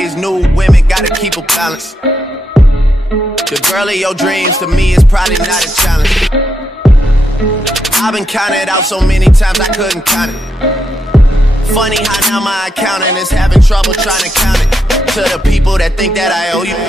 Ways, new women, gotta keep a balance. The girl of your dreams to me is probably not a challenge. I've been counted out so many times I couldn't count it. Funny how now my accountant is having trouble trying to count it. To the people that think that I owe you.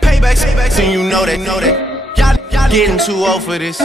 Paybacks, paybacks, and you know that, know that. Y'all, y'all getting too old for this.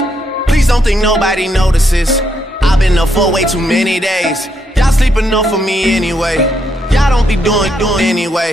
Please don't think nobody notices. I've been up for way too many days. Y'all sleep enough for me anyway. Y'all don't be doing, doing anyway.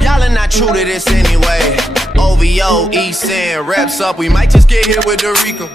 Y'all are not true to this anyway. OVO, East End, reps up. We might just get hit with the Rico.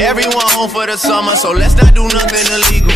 Everyone home for the summer, so let's not do nothing illegal.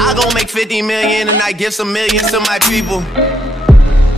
I gon' make 50 million and I give some millions to my people.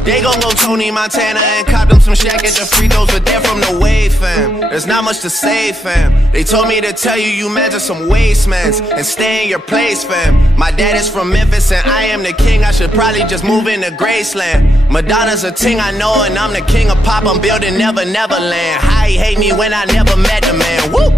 They gon' go Tony Montana and cop them some shack at the free throws, but they're from the wave, fam. There's not much to say, fam. They told me to tell you you measure some wastemans and stay in your place, fam. My dad is from Memphis and I am the king. I should probably just move into Graceland. Madonna's a ting I know, and I'm the king of pop. I'm building Never Neverland. How he hate me when I never met the man. Woo!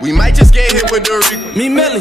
We might just get hit with the Rico. Me Millie.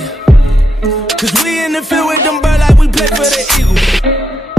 Cause we in the field with them bird like we play for the Eagles.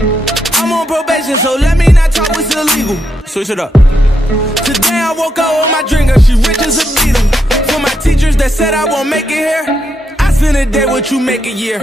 I'm on probation, so let me not talk what's illegal. Switch it up. Today I woke up with my drinker, she rich as a beetle. For my teachers that said I won't make it here, I spend a day what you make a year.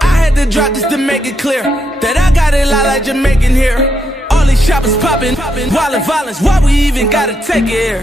I had to drop this to make it clear that I got it lot like Jamaican here. All these shoppers popping, popping, violent violence. Why we even gotta take it here?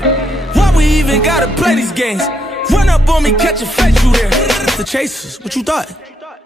Why we even gotta play these games? Run up on me, catch a face, you there. The chasers, what you thought?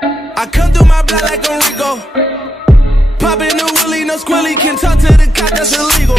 I come through my block like Enrico. Poppin' the willy, no squilly, can talk to the cop, that's illegal.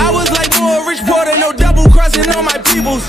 I was like more rich porter, no double crossing on my peoples.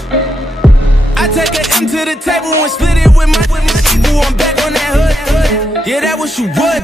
I take an M to the table and split it with my, with my equal. I'm back on that hood. Yeah, that was you would.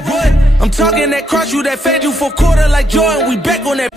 I'm talking that cross you, that fed you for quarter like Jordan. We back on that.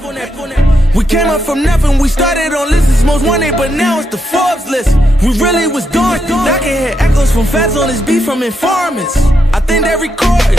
We came up from nothing, we started on lists most wanted, but now it's the Forbes list. We really was doing. I can hear echoes from feds on this beat from informants. I think they recorded.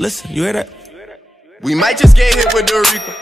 Listen, you hear that? We might just get hit with the Rico.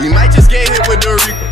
We might just get hit with the Rico.